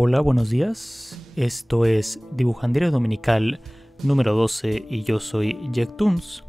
Hola, buenos días. Esto es Dibujandirio Dominical número 12 y yo soy Jack Toons.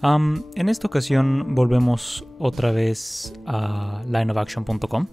Am, en esta ocasión volvemos otra vez a lineofaction.com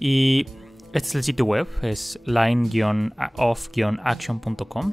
y este es el sitio web, es line-off-action.com.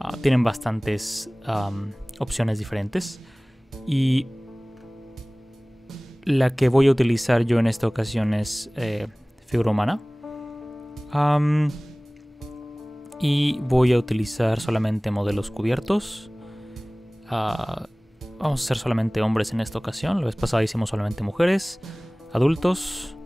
Ah, tienen bastantes opciones diferentes y la que voy a utilizar yo en esta ocasión es eh, figura humana. Y voy a utilizar solamente modelos cubiertos. Ah, vamos a hacer solamente hombres en esta ocasión. La vez pasada hicimos solamente mujeres, adultos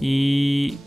y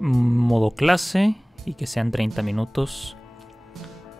modo clase y que sean 30 minutos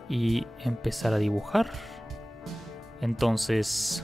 y empezar a dibujar. Entonces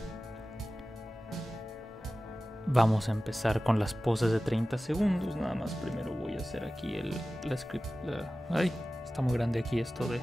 vamos a empezar con las poses de 30 segundos. Nada más primero voy a hacer aquí el la script. la- ay, está muy grande aquí esto de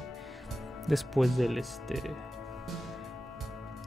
después del este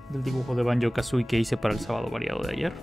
del dibujo de Banjo Kazooie que hice para el sábado variado de ayer.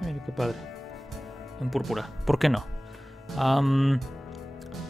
Mira qué padre. En púrpura. ¿Por qué no?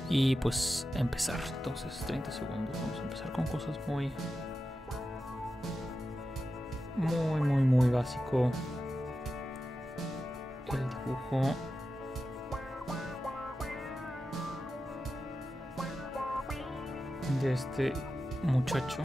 Y pues empezar. Entonces, 30 segundos. Vamos a empezar con cosas muy. Muy, muy, muy básico. El dibujo. De este muchacho.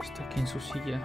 Está aquí en su silla.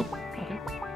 Oh.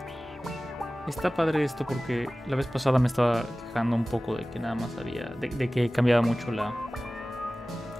Está padre esto porque la vez pasada me estaba quejando un poco de que nada más había. de, que cambiaba mucho la.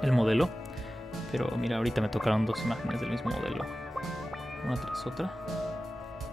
el modelo. Pero mira, ahorita me tocaron dos imágenes del mismo modelo. Una tras otra.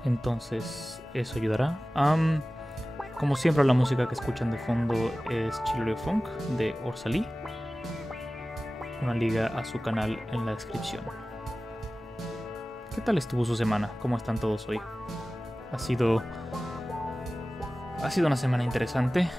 Entonces, eso ayudará. Am, como siempre, la música que escuchan de fondo es Chilorio Funk de Orsalí. Una liga a su canal en la descripción. ¿Qué tal estuvo su semana? ¿Cómo están todos hoy? Ha sido. Ha sido una semana interesante.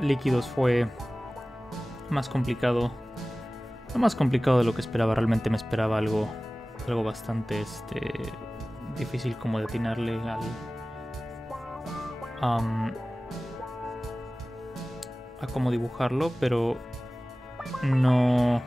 Líquidos fue más complicado. No más complicado de lo que esperaba. Realmente me esperaba algo. Algo bastante este. difícil como de atinarle al. a cómo dibujarlo, pero no.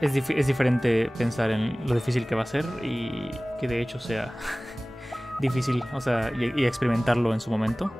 Es, es diferente pensar en lo difícil que va a ser y que de hecho sea difícil, o sea, y, experimentarlo en su momento.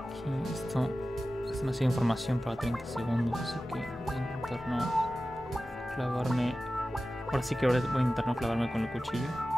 Aquí esto es demasiada información para 30 segundos, así que voy a intentar no clavarme. Ahora sí que ahora voy a intentar no clavarme con el cuchillo.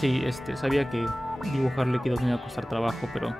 Sí, este, sabía que dibujar líquidos me iba a costar trabajo, pero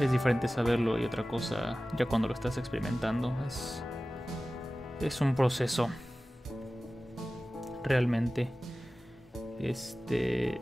es diferente saberlo y otra cosa ya cuando lo estás experimentando. Es, es un proceso. Realmente. Este.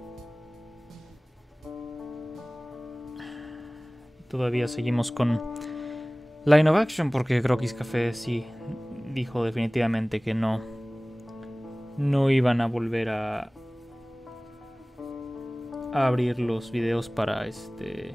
Todavía seguimos con Line of Action porque Croquis Café sí dijo definitivamente que no. No iban a volver a. abrir los videos para este.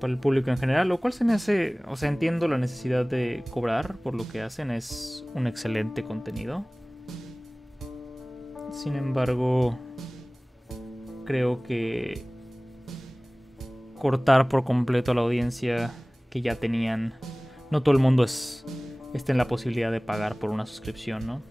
para el público en general, lo cual se me hace. O sea, entiendo la necesidad de cobrar por lo que hacen, es un excelente contenido. Sin embargo, creo que cortar por completo a la audiencia que ya tenían. No todo el mundo es, está en la posibilidad de pagar por una suscripción, ¿no?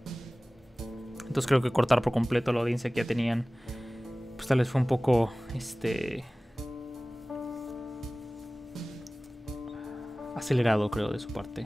Entonces creo que cortar por completo a la audiencia que ya tenían, pues tal vez fue un poco, este, acelerado, creo, de su parte.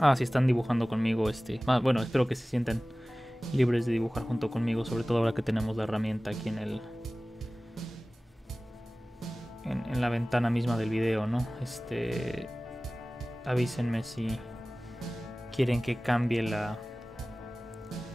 Ah, si están dibujando conmigo, este, ah, bueno, espero que se sientan libres de dibujar junto conmigo, sobre todo ahora que tenemos la herramienta aquí en el en la ventana misma del video, ¿no? Este avísenme si quieren que cambie la,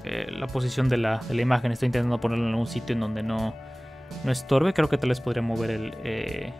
eh, la posición de la, de la, imagen. Estoy intentando ponerlo en algún sitio en donde no, no estorbe. Creo que tal vez podría mover el, eh,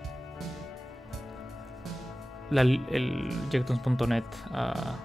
el Jectons.net a,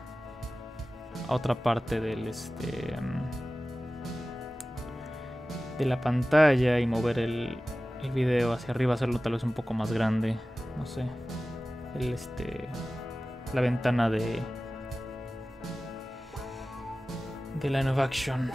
a, otra parte del este de la pantalla y mover el, el video hacia arriba, hacerlo tal vez un poco más grande. No sé. El este. La ventana de. De Line of Action.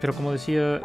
Pero como decía.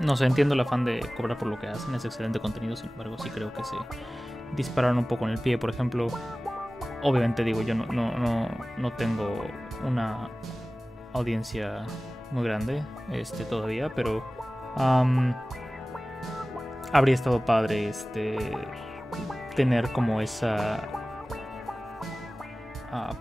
no sé, entiendo el afán de cobrar por lo que hacen. Es excelente contenido. Sin embargo, sí creo que se dispararon un poco en el pie. Por ejemplo. Obviamente digo, yo no, no, no, no tengo una audiencia muy grande este todavía, pero habría estado padre este tener como esa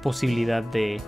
posibilidad de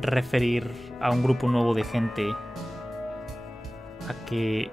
referir a un grupo nuevo de gente a que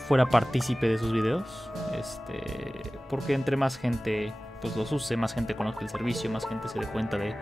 fuera partícipe de sus videos. Este porque entre más gente pues los use más gente conozca el servicio más gente se dé cuenta de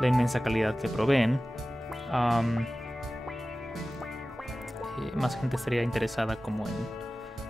la inmensa calidad que proveen eh, más gente estaría interesada como en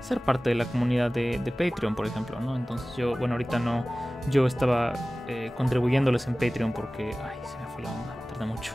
ser parte de la comunidad de, Patreon, por ejemplo, ¿no? Entonces yo, bueno, ahorita no, yo estaba eh, contribuyéndoles en Patreon porque, ay, se me fue la onda, tardé mucho.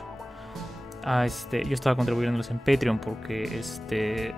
Ah, este, yo estaba contribuyéndoles en Patreon porque, este,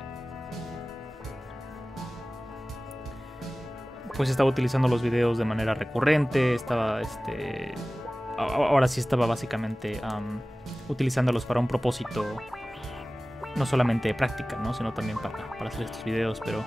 pues estaba utilizando los videos de manera recurrente, estaba, este, ahora sí estaba básicamente utilizándolos para un propósito no solamente de práctica, ¿no? sino también para, para hacer estos videos, pero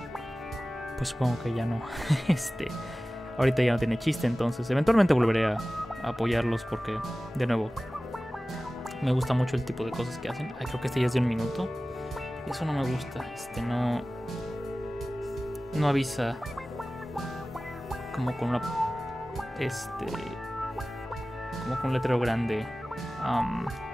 pues supongo que ya no. este, ahorita ya no tiene chiste, entonces eventualmente volveré a, apoyarlos porque, de nuevo, me gusta mucho el tipo de cosas que hacen. Ay, creo que este ya es de un minuto. Eso no me gusta. Este no. No avisa. Como con una. Este. Como con un letrero grande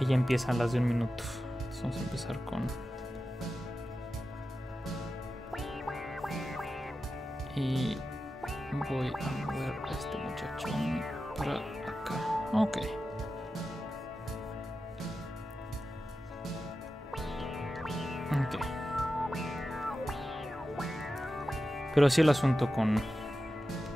que ya empiezan las de un minuto. vamos a empezar con... Y voy a mover a este muchachón para acá. Ok. Ok. Pero así el asunto con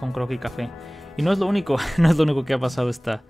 con Croc y Café. Y no es lo único, no es lo único que ha pasado esta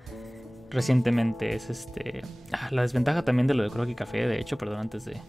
recientemente. Es este. Ah, la desventaja también de lo de Croc y Café, de hecho, perdón, antes de.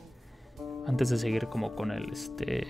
Antes de seguir como con el este.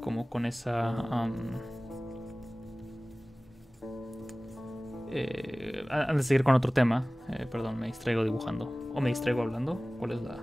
Como con esa. eh, antes de seguir con otro tema, eh, perdón, me distraigo dibujando. O me distraigo hablando. ¿Cuál es la.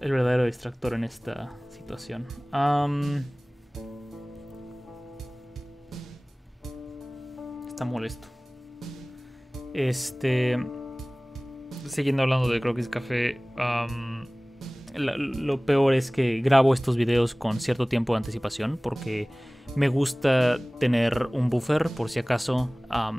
El verdadero distractor en esta situación? Está molesto. Este. Siguiendo hablando de Croquis Café. lo peor es que grabo estos videos con cierto tiempo de anticipación. Porque me gusta tener un buffer por si acaso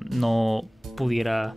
no pudiera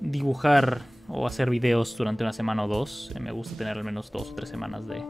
dibujar o hacer videos durante una semana o dos. Me gusta tener al menos dos o tres semanas de.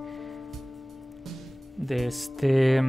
De este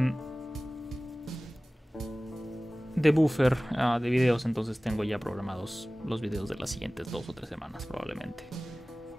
de buffer ah, de videos, entonces tengo ya programados los videos de las siguientes dos o tres semanas probablemente.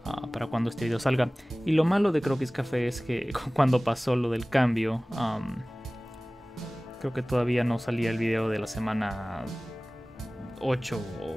Ah, para cuando este video salga. Y lo malo de Croquis Café es que cuando pasó lo del cambio, creo que todavía no salía el video de la semana 8 o...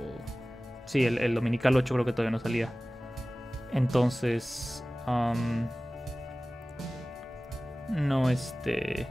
Sí, el, dominical 8 creo que todavía no salía. Entonces... no este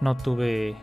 no tuve.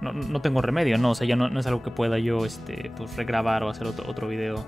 No, tengo remedio, no. O sea, ya no, es algo que pueda yo este, pues, regrabar o hacer otro, otro video.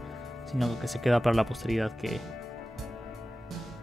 Sino que se queda para la posteridad que.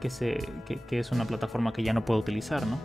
Que, se, que, es una plataforma que ya no puedo utilizar, ¿no?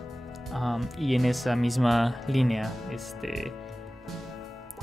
y en esa misma línea, este.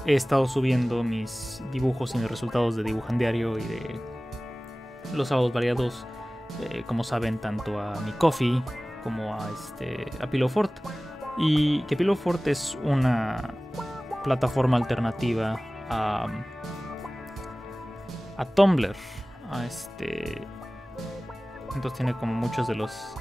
He estado subiendo mis dibujos y mis resultados de dibujandiario y de los sábados variados, eh, como saben, tanto a mi Coffee como a este a Pillowfort. Y que Pillowfort es una plataforma alternativa a, a Tumblr. A este. Entonces tiene como muchos de los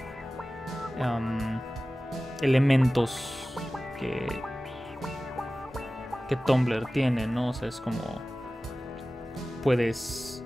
elementos que, que Tumblr tiene, ¿no? O sea, es como puedes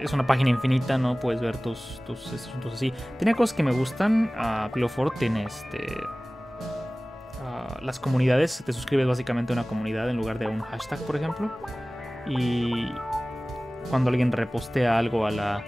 es una página infinita, ¿no? Puedes ver tus, tus asuntos así. Tiene cosas que me gustan. A uh, tiene este. Las comunidades. Te suscribes básicamente a una comunidad en lugar de un hashtag, por ejemplo. Y cuando alguien repostea algo a la,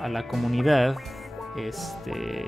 a la comunidad, este.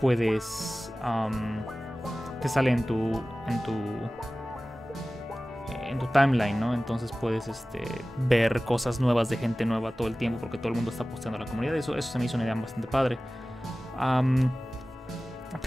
Puedes. te sale en tu. en tu en tu timeline, ¿no? Entonces puedes este, ver cosas nuevas de gente nueva todo el tiempo porque todo el mundo está posteando a la comunidad. Eso, eso se me una idea bastante padre.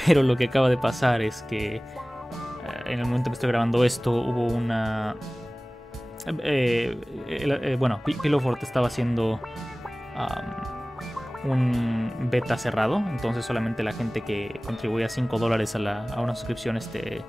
Pero lo que acaba de pasar es que eh, en el momento que estoy grabando esto hubo una... Eh, eh, bueno, Pillowfort estaba haciendo un beta cerrado, entonces solamente la gente que contribuía 5 dólares a, a, una suscripción este,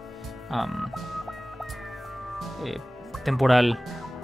eh, temporal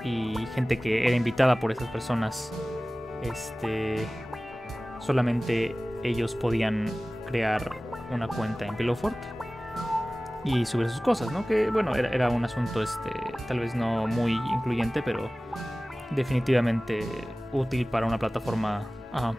y gente que era invitada por esas personas, este, solamente ellos podían crear una cuenta en Pillowfort y subir sus cosas, ¿no? Que bueno, era, un asunto este, tal vez no muy incluyente, pero definitivamente útil para una plataforma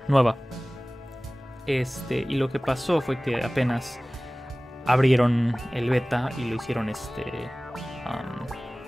nueva. Este, y lo que pasó fue que apenas abrieron el beta y lo hicieron este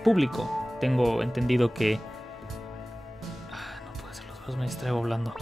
público. Tengo entendido que... Ah, no puedo hacer los dos, me distraigo hablando.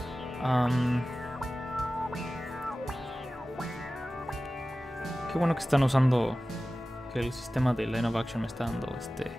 Bueno que están usando... Que el sistema de Line of Action me está dando este...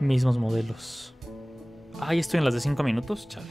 Mismos modelos. Ah, estoy en las de 5 minutos, chale.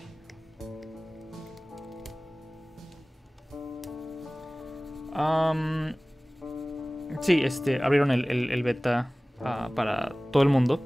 sí, este, abrieron el beta para todo el mundo.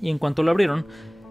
Y en cuanto lo abrieron,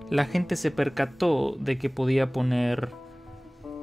la gente se percató de que podía poner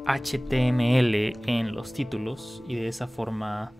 HTML en los títulos y de esa forma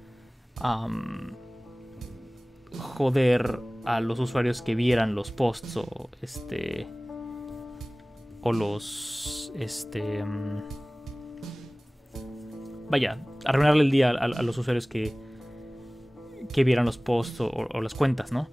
joder a los usuarios que vieran los posts o este o los este mm, vaya arruinarle el día a los usuarios que que vieran los posts o, las cuentas, ¿no?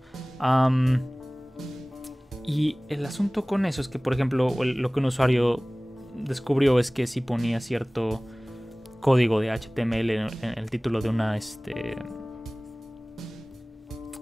y el asunto con eso es que, por ejemplo, lo que un usuario descubrió es que si ponía cierto código de HTML en, el título de una, este,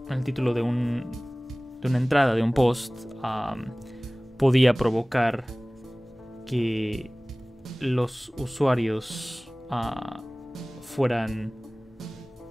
el título de un, de una entrada de un post, podía provocar que los usuarios ah, fueran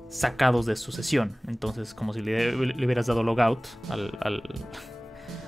sacados de su sesión. Entonces, como si le, hubieras dado logout al,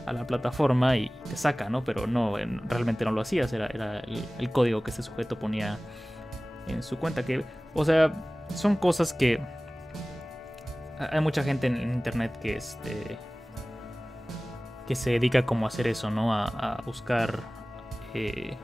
a la plataforma y te saca, ¿no? Pero no, realmente no lo hacías, era, era el, código que ese sujeto ponía en su cuenta. Que, o sea, son cosas que hay mucha gente en, internet que este que se dedica como a hacer eso, ¿no? A, buscar eh,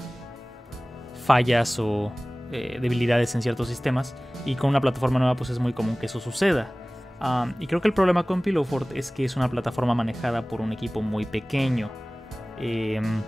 fallas o eh, debilidades en ciertos sistemas y con una plataforma nueva pues es muy común que eso suceda. y creo que el problema con Pillowfort es que es una plataforma manejada por un equipo muy pequeño. Em,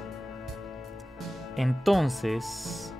entonces,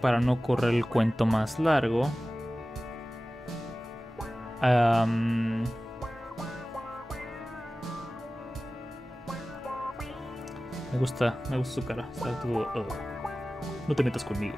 para no correr el cuento más largo, me gusta, me gusta su cara. no te metas conmigo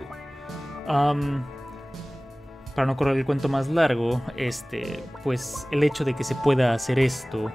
para no correr el cuento más largo, este, pues el hecho de que se pueda hacer esto,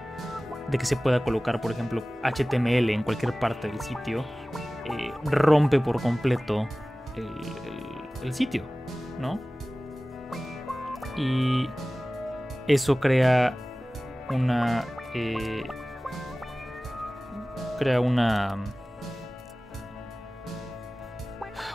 de que se pueda colocar, por ejemplo, HTML en cualquier parte del sitio, eh, rompe por completo el, sitio, ¿no? Y eso crea una... Eh, crea una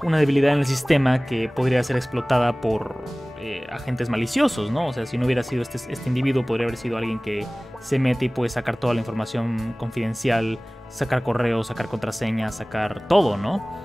una debilidad en el sistema que podría ser explotada por eh, agentes maliciosos, ¿no? O sea, si no hubiera sido este, este, individuo, podría haber sido alguien que se mete y puede sacar toda la información confidencial, sacar correos, sacar contraseñas, sacar todo, ¿no?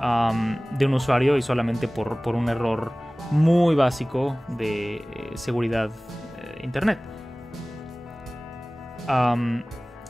De un usuario y solamente por, por un error muy básico de eh, seguridad eh, internet.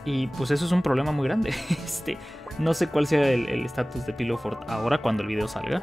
Y pues eso es un problema muy grande. Este, no sé cuál sea el estatus de Pillowfort ahora cuando el video salga,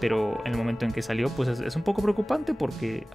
pero en el momento en que salió, pues es, un poco preocupante porque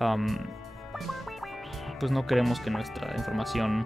pues no queremos que nuestra información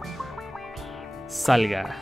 salga.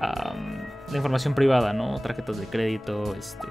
la información privada, ¿no? Tarjetas de crédito, este,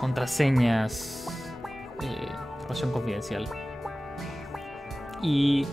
contraseñas, eh, información confidencial. Y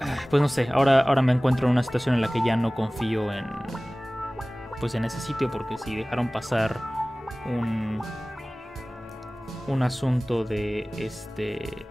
ah, pues no sé, ahora, ahora me encuentro en una situación en la que ya no confío en pues en ese sitio porque si dejaron pasar un un asunto de este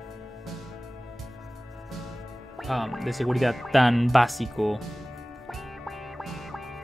de seguridad tan básico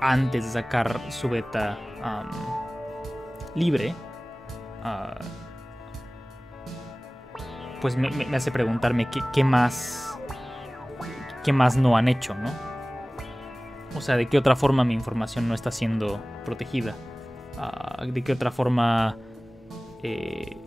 antes de sacar su beta libre, ah, pues me, hace preguntarme qué, más, qué más no han hecho, ¿no? O sea, de qué otra forma mi información no está siendo protegida, ah, de qué otra forma eh,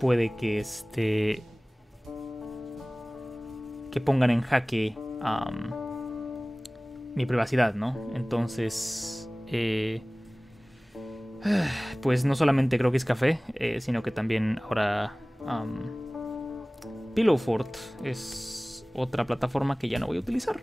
puede que este que pongan en jaque mi privacidad, ¿no? Entonces, eh, pues no solamente creo que es café, eh, sino que también ahora Pillowfort es otra plataforma que ya no voy a utilizar.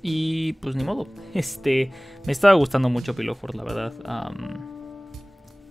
Y pues ni modo. Este, me estaba gustando mucho Pillowfort, la verdad.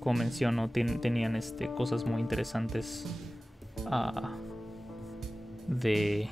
como menciono, tenían este, cosas muy interesantes ah, de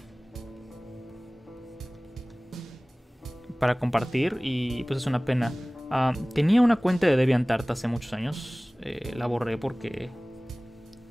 para compartir y pues es una pena. Ah, tenía una cuenta de DeviantArt hace muchos años. Eh, la borré porque.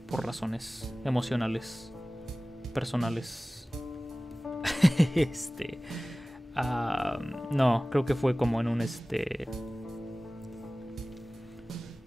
por razones emocionales, personales. este. Ah, no, creo que fue como en un este.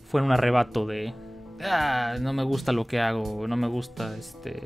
Fue en un arrebato de. Ah, no me gusta lo que hago, no me gusta este.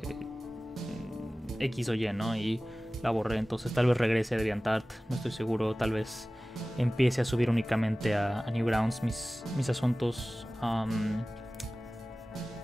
X o Y, ¿no? Y la borré, entonces tal vez regrese a DeviantArt, no estoy seguro, tal vez empiece a subir únicamente a, Newgrounds mis, mis asuntos,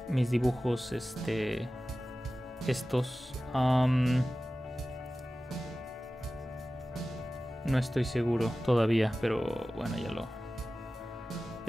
mis dibujos, este, estos. no estoy seguro todavía, pero bueno, ya lo,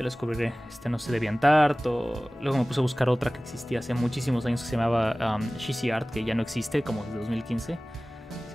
ya lo descubriré. Este no sé, DeviantArt o... Luego me puse a buscar otra que existía hace muchísimos años que se llamaba um, Art, que ya no existe, como desde 2015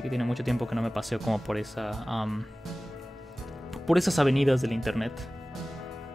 que tiene mucho tiempo que no me paseo como por esa. por esas avenidas del internet.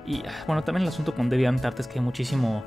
Y ah, bueno, también el asunto con DeviantArt es que hay muchísimo.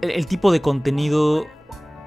El, tipo de contenido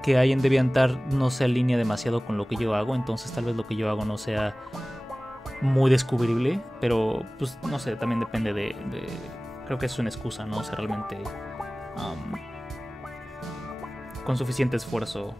que hay en DeviantArt no se alinea demasiado con lo que yo hago, entonces tal vez lo que yo hago no sea muy descubrible, pero pues no sé, también depende de. creo que es una excusa, ¿no? O realmente. con suficiente esfuerzo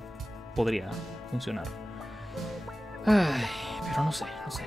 podría funcionar. Ay, pero no sé, no sé.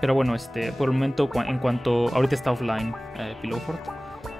pero bueno, este, por el momento, en cuanto. Ahorita está offline eh, Pillowfort.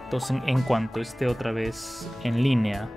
Entonces, en, cuanto esté otra vez en línea,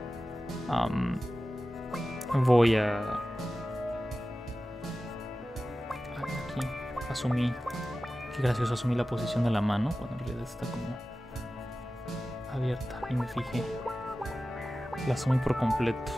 voy a. asumí. Qué gracioso, asumí la posición de la mano cuando en realidad está como abierta y me fijé. La asumí por completo.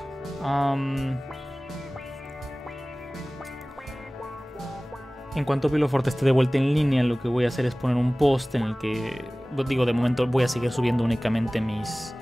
En cuanto Piloforte esté de vuelta en línea, lo que voy a hacer es poner un post en el que, digo, de momento voy a seguir subiendo únicamente mis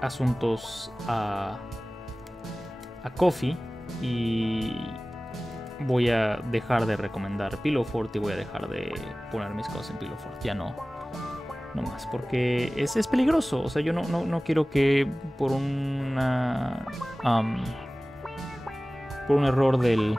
asuntos a, a Coffee y voy a dejar de recomendar Pillowfort y voy a dejar de poner mis cosas en Pillowfort. Ya no. No más, porque es, es peligroso. O sea, yo no, no, quiero que por una por un error del...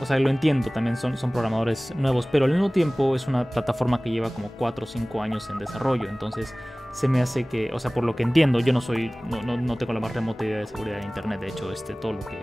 O sea, lo entiendo, también son, son programadores nuevos, pero al mismo tiempo es una plataforma que lleva como 4 o 5 años en desarrollo, entonces se me hace que, o sea, por lo que entiendo, yo no soy, no, no, tengo la más remota idea de seguridad de Internet, de hecho, este, todo lo que,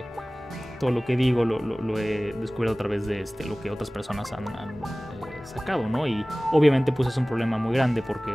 todo lo que digo lo, he descubierto a través de este, lo que otras personas han, eh, sacado, ¿no? Y obviamente pues es un problema muy grande porque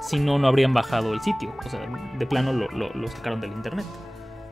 si no, no habrían bajado el sitio, o sea, de plano lo, sacaron del Internet.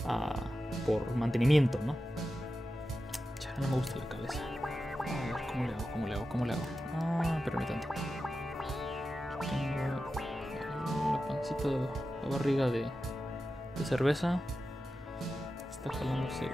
Ah, por mantenimiento, ¿no? Ya, no me gusta la cabeza. A ver, ¿cómo le hago? ¿Cómo le hago? ¿Cómo le hago? Ah, pero tantito. Tengo la necesito la barriga de, de cerveza. Está jalándose el,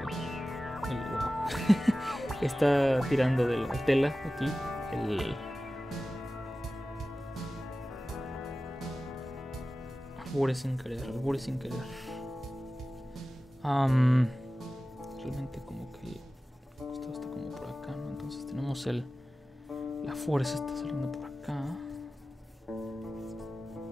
el wow. Está tirando de la tela aquí el albures sin querer, albures sin querer. Am, realmente como que esto está como por acá, ¿no? Entonces tenemos el la fuerza está saliendo por acá.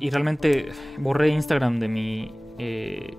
Y realmente borré Instagram de mi eh,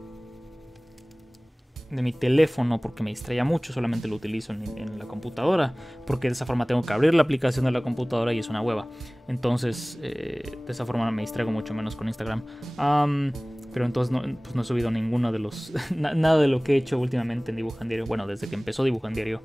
de mi teléfono porque me distraía mucho, solamente lo utilizo en, la computadora, porque de esa forma tengo que abrir la aplicación de la computadora y es una hueva. Entonces, eh, de esa forma me distraigo mucho menos con Instagram. Am, pero entonces no, pues no he subido ninguno de los. na- nada de lo que he hecho últimamente en Dibujan Diario. Bueno, desde que empezó Dibujan Diario.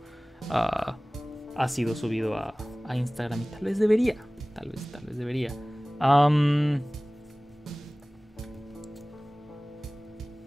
ah, ha sido subido a, a Instagram y tal vez debería. Tal vez, tal vez debería.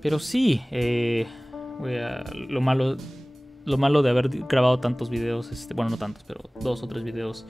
Pero sí, eh, a- lo malo. Lo malo de haber grabado tantos videos, este, bueno, no tantos, pero dos o tres videos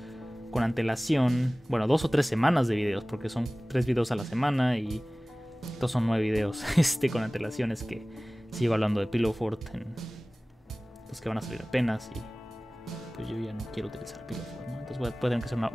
con antelación. Bueno, dos o tres semanas de videos, porque son tres videos a la semana y estos son nueve videos este, con antelaciones que sigo hablando de Pillow Fort en los que van a salir apenas y pues yo ya no quiero utilizar Pillow Fort, ¿no? Entonces voy a, tener que hacer una,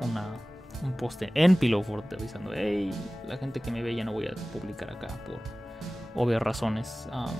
un post en Pillow Fort avisando, hey, la gente que me ve ya no voy a publicar acá por obvias razones. am,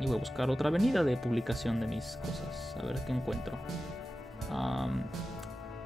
y voy a buscar otra avenida de publicación de mis cosas, a ver qué encuentro.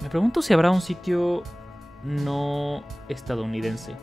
Me pregunto si habrá un sitio no estadounidense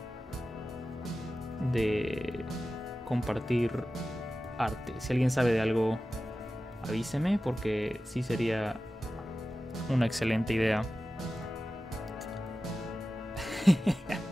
de compartir arte. Si alguien sabe de algo, avíseme porque sí sería una excelente idea.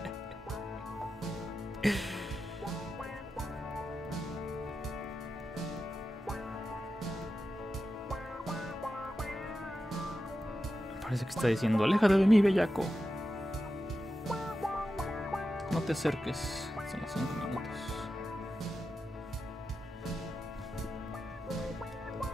está diciendo, aléjate de mí, bellaco. No te acerques. Son los 5 minutos.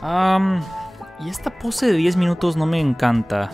Am, y esta pose de 10 minutos no me encanta.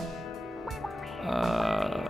Ah,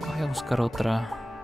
voy a buscar otra.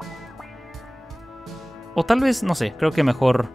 O tal vez, no sé, creo que mejor.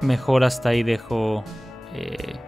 Mejor hasta ahí dejo eh,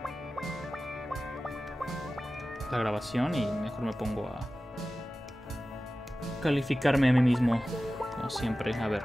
la grabación y mejor me pongo a calificarme a mí mismo, como siempre. A ver.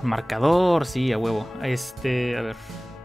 Con marcador, sí, a huevo. Este, a ver.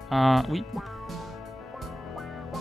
Ah, uy.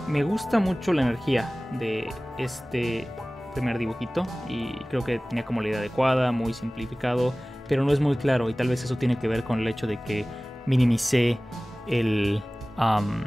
Me gusta mucho la energía de este primer dibujito y creo que tenía como la idea adecuada, muy simplificado, pero no es muy claro y tal vez eso tiene que ver con el hecho de que minimicé el, am,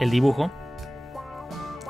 el dibujo.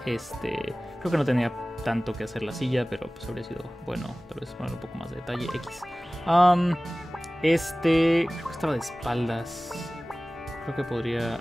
Este, creo que no tenía tanto que hacer la silla, pero pues habría sido bueno, tal vez poner un poco más de detalle X. Am, este, creo que estaba de espaldas. Creo que podría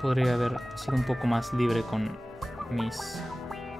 podría haber sido un poco más libre con mis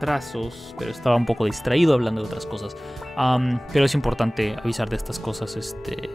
trazos, pero estaba un poco distraído hablando de otras cosas. Am, pero es importante avisar de estas cosas, este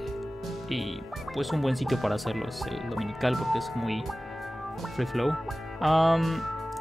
pues un buen sitio para hacerlo es el dominical porque es muy free flow.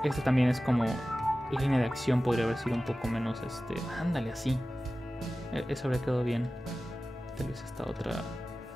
Este también es como línea de acción podría haber sido un poco menos, este, ándale así. E- Eso habría quedado bien. Tal vez esta otra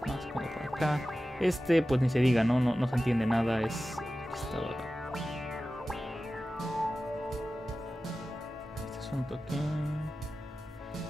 más como por acá. Este, pues ni se diga, ¿no? No, no se entiende nada. Es. Estaba. Este asunto aquí.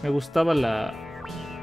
Me gustaba la.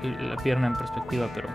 La pierna en perspectiva, pero.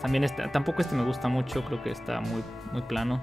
También está. Tampoco este me gusta mucho. Creo que está muy, muy plano.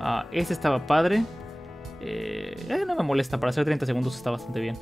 Ah, este estaba padre. Eh, eh, no me molesta. Para hacer 30 segundos está bastante bien.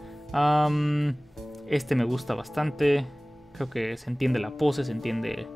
Este me gusta bastante. Creo que se entiende la pose, se entiende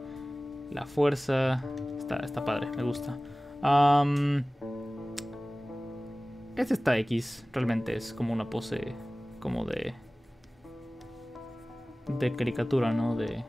la fuerza. Está, está padre, me gusta. Este está X. Realmente es como una pose como de... De caricatura, ¿no? De...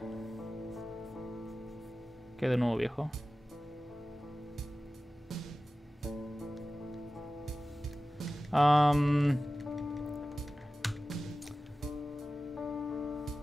¿Qué de nuevo, viejo?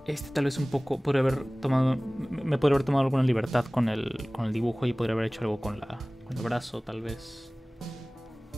Este tal vez un poco podría haber tomado. Me podría haber tomado alguna libertad con el, con el dibujo y podría haber hecho algo con, la, con el brazo, tal vez.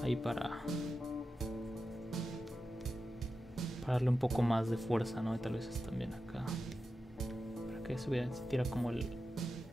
Ahí para. Para darle un poco más de fuerza, ¿no? Y tal vez también acá. Para que se sintiera como el,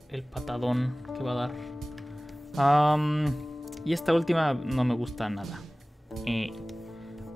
el patadón que va a dar. y esta última no me gusta nada. Eh,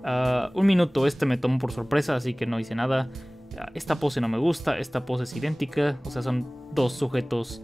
ah, un minuto, este me tomó por sorpresa, así que no hice nada. Ah, esta pose no me gusta, esta pose es idéntica, o sea, son dos sujetos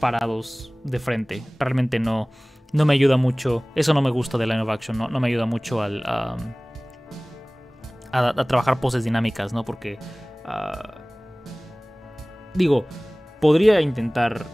parados de frente. Realmente no, no me ayuda mucho, eso no me gusta de Line of Action, no, no me ayuda mucho al, a, trabajar poses dinámicas, ¿no? Porque, ah, digo, podría intentar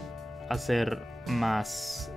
hacer más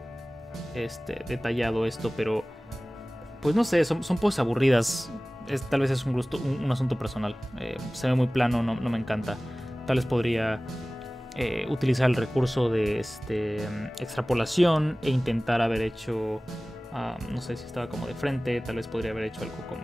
este, detallado esto, pero pues no sé, son, poses aburridas tal vez es un, gusto, un, asunto personal. Eh, se ve muy plano, no, me encanta. Tal vez podría eh, utilizar el recurso de este, extrapolación e intentar haber hecho, ah, no sé si estaba como de frente, tal vez podría haber hecho algo como...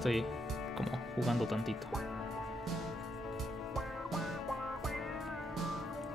estoy como jugando tantito.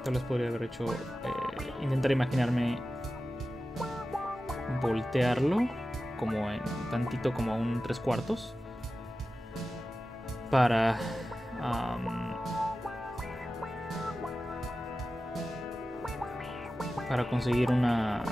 Tal vez podría haber hecho. Eh, intentar imaginarme. Voltearlo. Como en. Tantito como un tres cuartos. Para. para conseguir una.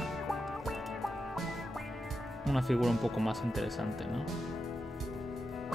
Una figura un poco más interesante, ¿no?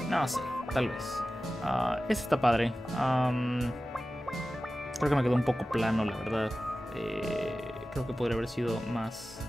No sé, tal vez. Uh, este está padre. Creo que me quedó un poco plano, la verdad. Eh, creo que podría haber sido más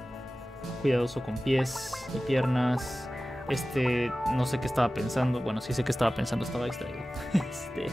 cuidadoso con pies y piernas. Este, no sé qué estaba pensando. Bueno, sí sé qué estaba pensando, estaba distraído. este,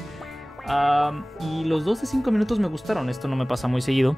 y los dos de 5 minutos me gustaron. Esto no me pasa muy seguido.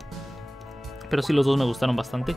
Pero sí, los dos me gustaron bastante.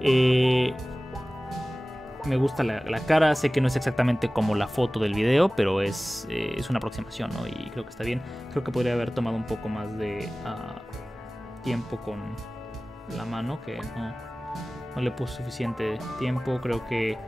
Eh, me gusta la, cara, sé que no es exactamente como la foto del video, pero es, eh, es una aproximación, ¿no? Y creo que está bien. Creo que podría haber tomado un poco más de ah, tiempo con la mano, que no, no le puse suficiente tiempo. Creo que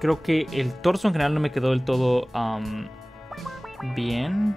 creo que el torso en general no me quedó del todo bien.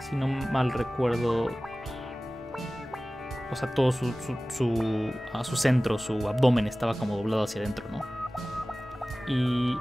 Si no mal recuerdo. O sea, todo su, su, su, ah, su centro, su abdomen estaba como doblado hacia adentro, ¿no? Y...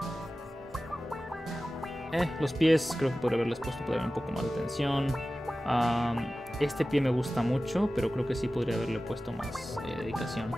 Eh, los pies creo que podría haberles puesto un poco más de atención. este pie me gusta mucho, pero creo que sí podría haberle puesto más eh, dedicación.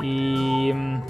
Y... Mm,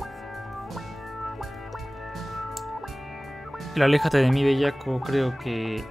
el aléjate de mí, bellaco, creo que...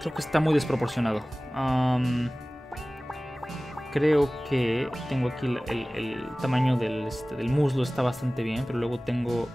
Creo que está muy desproporcionado. Creo que tengo aquí el, tamaño este, del, muslo está bastante bien, pero luego tengo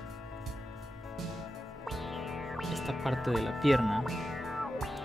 esta parte de la pierna,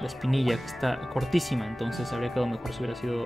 la espinilla, que está cortísima, entonces habría quedado mejor si hubiera sido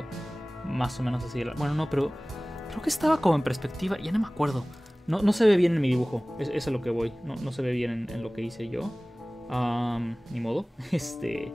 más o menos así. Bueno, no, pero creo que estaba como en perspectiva, ya no me acuerdo. No, no se ve bien en mi dibujo, es, es a lo que voy, no, no se ve bien en, lo que hice yo. ni modo, este...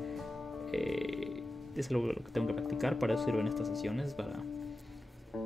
Eh, es lo, que tengo que practicar, para eso sirven estas sesiones, para,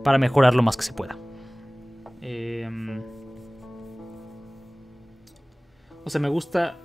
para mejorar lo más que se pueda. Em, o sea, me gusta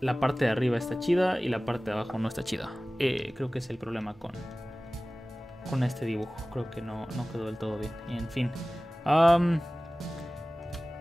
la parte de arriba está chida y la parte de abajo no está chida. Eh, creo que es el problema con, con este dibujo. Creo que no, no quedó del todo bien. Y en fin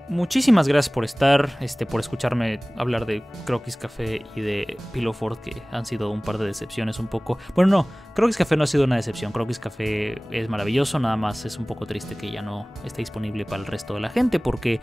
muchísimas gracias por estar, este, por escucharme hablar de Croquis Café y de Pillowford, que han sido un par de decepciones un poco. Bueno, no, Croquis Café no ha sido una decepción. Croquis Café es maravilloso, nada más es un poco triste que ya no esté disponible para el resto de la gente, porque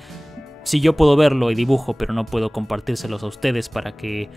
si yo puedo verlo y dibujo, pero no puedo compartírselos a ustedes para que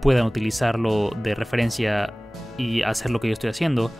puedan utilizarlo de referencia y hacer lo que yo estoy haciendo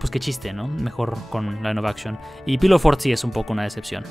pues qué chiste, ¿no? Mejor con Line of Action. Y Pillow Fort sí es un poco una decepción.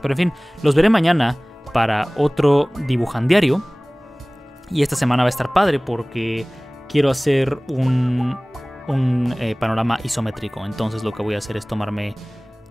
pero en fin, los veré mañana para otro dibujandiario. Y esta semana va a estar padre porque quiero hacer un, un eh, panorama isométrico. Entonces lo que voy a hacer es tomarme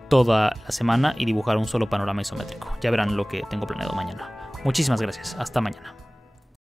toda la semana y dibujar un solo panorama isométrico. Ya verán lo que tengo planeado mañana. Muchísimas gracias. Hasta mañana.